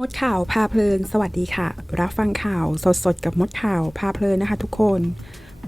มดข่าวพาเพลิน สวัสดีค่ะ รับฟังข่าวสดๆ กับมดข่าวพาเพลินนะคะทุกคน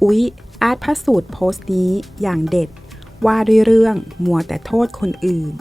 อุ๊ย อาร์ตพระสูตรโพสต์นี้อย่างเด็ด ว่าด้วยเรื่องมัวแต่โทษคนอื่น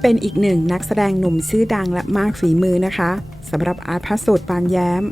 เป็นอีกหนึ่งนักแสดงหนุ่มชื่อดังและมากฝีมือนะคะสำหรับอาร์ตพระสูตรปานแย้ม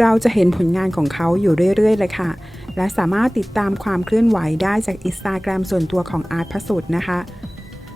เราจะเห็นผลงานของเขาอยู่เรื่อยๆเลยค่ะ และสามารถติดตามความเคลื่อนไหวได้จากอินสตาแกรมส่วนตัวของอาร์ตพระสูตรนะคะ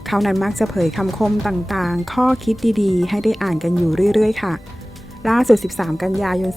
เขานั้นมักจะเผยคำคมต่างๆ ข้อคิดดีๆ ให้ได้อ่านกันอยู่เรื่อยๆ ค่ะ ล่าสุด 13 กันยายน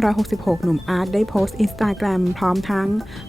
2566 หนุ่มอาร์ตได้โพสต์อินสตาแกรมพร้อมทั้ง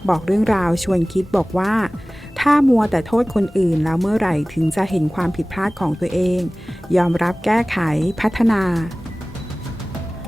บอกเรื่องราวชวนคิดบอกว่า ถ้ามัวแต่โทษคนอื่นแล้วเมื่อไหร่ถึงจะเห็นความผิดพลาดของตัวเอง ยอมรับแก้ไขพัฒนา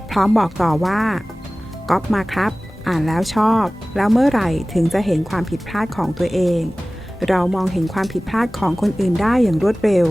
พร้อมบอกต่อว่าก๊อปมาครับ อ่านแล้วชอบ แล้วเมื่อไหร่ถึงจะเห็นความผิดพลาดของตัวเอง เรามองเห็นความผิดพลาดของคนอื่นได้อย่างรวดเร็ว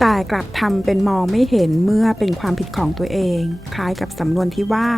แต่กลับทำเป็นมองไม่เห็นเมื่อเป็นความผิดของตัวเอง คล้ายกับสำนวนที่ว่า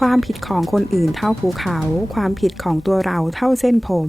ความผิดของคนอื่นเท่าภูเขา ความผิดของตัวเราเท่าเส้นผม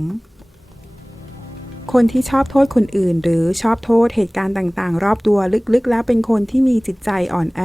คนที่ชอบโทษคนอื่น หรือชอบโทษเหตุการณ์ต่างๆ รอบตัวลึกๆ แล้วเป็นคนที่มีจิตใจอ่อนแอ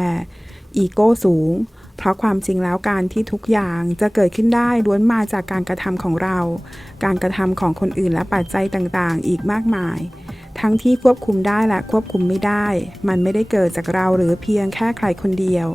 อีโก้สูง เพราะความจริงแล้วการที่ทุกอย่างจะเกิดขึ้นได้ล้วนมาจากการกระทำของเรา การกระทำของคนอื่นและปัจจัยต่างๆ อีกมากมาย ทั้งที่ควบคุมได้และควบคุมไม่ได้ มันไม่ได้เกิดจากเราหรือเพียงแค่ใครคนเดียว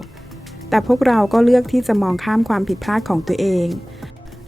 แต่พวกเราก็เลือกที่จะมองข้ามความผิดพลาดของตัวเอง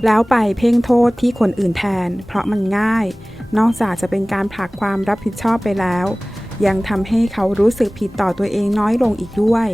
แล้วไปเพ่งโทษที่คนอื่นแทน เพราะมันง่าย นอกจากจะเป็นการผลักความรับผิดชอบไปแล้ว ยังทำให้เขารู้สึกผิดต่อตัวเองน้อยลงอีกด้วย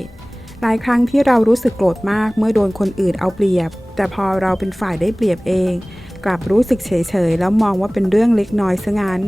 หลายครั้งที่เรารู้สึกโกรธมากเมื่อโดนคนอื่นเอาเปรียบ แต่พอเราเป็นฝ่ายได้เปรียบเอง กลับรู้สึกเฉยๆ แล้วมองว่าเป็นเรื่องเล็กน้อยซะงั้น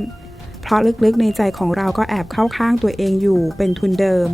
เพราะลึกๆในใจของเราก็แอบเข้าข้างตัวเองอยู่เป็นทุนเดิม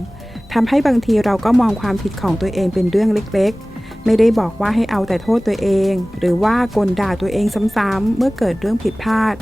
ทำให้บางทีเราก็มองความผิดของตัวเองเป็นเรื่องเล็กๆ ไม่ได้บอกว่าให้เอาแต่โทษตัวเอง หรือว่ากลด่าตัวเองซ้ำๆเมื่อเกิดเรื่องผิดพลาด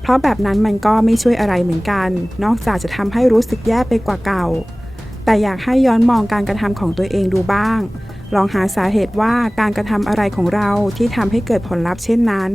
เพราะแบบนั้นมันก็ไม่ช่วยอะไรเหมือนกัน นอกจากจะทำให้รู้สึกแย่ไปกว่าเก่า แต่อยากให้ย้อนมองการกระทำของตัวเองดูบ้าง ลองหาสาเหตุว่าการกระทำอะไรของเราที่ทำให้เกิดผลลัพธ์เช่นนั้น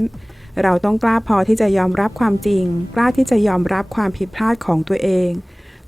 เราต้องกล้าพอที่จะยอมรับความจริง กล้าที่จะยอมรับความผิดพลาดของตัวเอง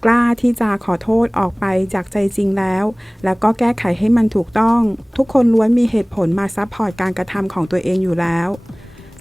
กล้าที่จะขอโทษออกไปจากใจจริงแล้ว แล้วก็แก้ไขให้มันถูกต้อง ทุกคนล้วนมีเหตุผลมาซัพพอร์ตการกระทำของตัวเองอยู่แล้ว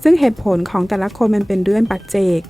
ซึ่งเหตุผลของแต่ละคนมันเป็นเรื่องปัจเจก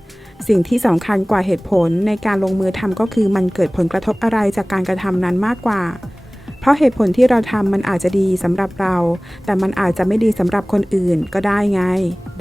สิ่งที่สำคัญกว่าเหตุผลในการลงมือทำก็คือมันเกิดผลกระทบอะไรจากการกระทำนั้นมากกว่า เพราะเหตุผลที่เราทำมันอาจจะดีสำหรับเรา แต่มันอาจจะไม่ดีสำหรับคนอื่นก็ได้ไง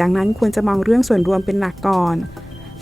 ดังนั้นควรจะมองเรื่องส่วนรวมเป็นหลักก่อน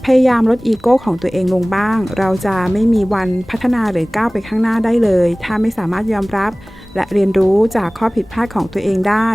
พยายามลดอีโก้ของตัวเองลงบ้าง เราจะไม่มีวันพัฒนาหรือก้าวไปข้างหน้าได้เลย ถ้าไม่สามารถยอมรับ และเรียนรู้จากข้อผิดพลาดของตัวเองได้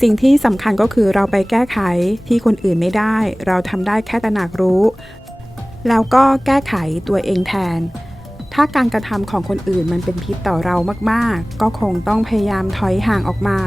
สิ่งที่สำคัญก็คือเราไปแก้ไขที่คนอื่นไม่ได้ เราทำได้แค่ตระหนักรู้ แล้วก็แก้ไขตัวเองแทน ถ้าการกระทำของคนอื่นมันเป็นพิษต่อเรามากๆ ก็คงต้องพยายามถอยห่างออกมา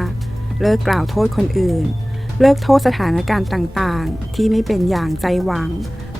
เลิกกล่าวโทษคนอื่น เลิกโทษสถานการณ์ต่างๆ ที่ไม่เป็นอย่างใจหวัง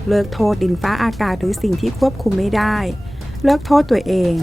เลิกโทษดินฟ้าอากาศหรือสิ่งที่ควบคุมไม่ได้ เลิกโทษตัวเอง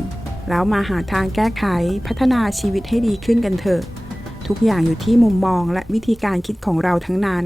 แล้วมาหาทางแก้ไขพัฒนาชีวิตให้ดีขึ้นกันเถอะ ทุกอย่างอยู่ที่มุมมองและวิธีการคิดของเราทั้งนั้น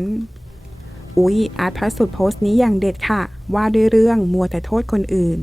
อุ๊ย อาร์ตพระสุดโพสต์นี้อย่างเด็ดค่ะ ว่าด้วยเรื่องมัวแต่โทษคนอื่น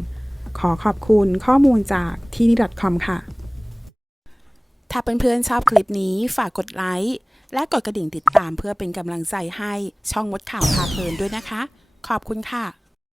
ขอขอบคุณข้อมูลจากที่นี่ .com ค่ะ ถ้าเพื่อนๆชอบคลิปนี้ฝากกดไลค์และกดกระดิ่งติดตามเพื่อเป็นกำลังใจให้ช่องมดข่าวพาเพลินด้วยนะคะ ขอบคุณค่ะ